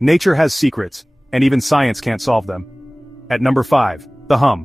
Nature has secrets, and even science can't solve them. At number 5, the hum.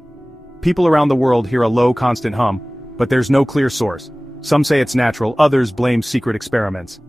People around the world hear a low constant hum, but there's no clear source. Some say it's natural, others blame secret experiments.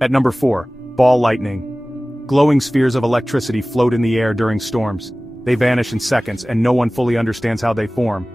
At number 4, ball lightning. Glowing spheres of electricity float in the air during storms. They vanish in seconds and no one fully understands how they form.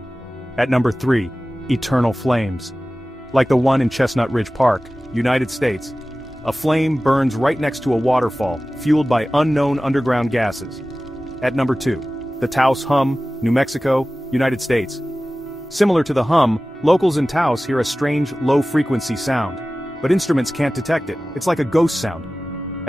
At number 3, eternal flames. Like the one in Chestnut Ridge Park, United States. A flame burns right next to a waterfall, fueled by unknown underground gases. At number 2, the Taos Hum, New Mexico, United States. Similar to the hum, locals in Taos hear a strange, low-frequency sound. But instruments can't detect it, it's like a ghost sound.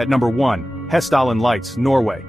At number 1, Hessdalen Lights, Norway.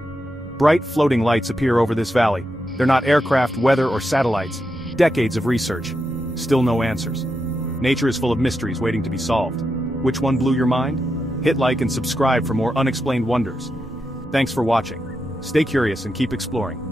Bright floating lights appear over this valley. They're not aircraft, weather, or satellites. Decades of research. Still no answers. Nature is full of mysteries waiting to be solved. Which one blew your mind? Hit like and subscribe for more unexplained wonders. Thanks for watching. Stay curious and keep exploring.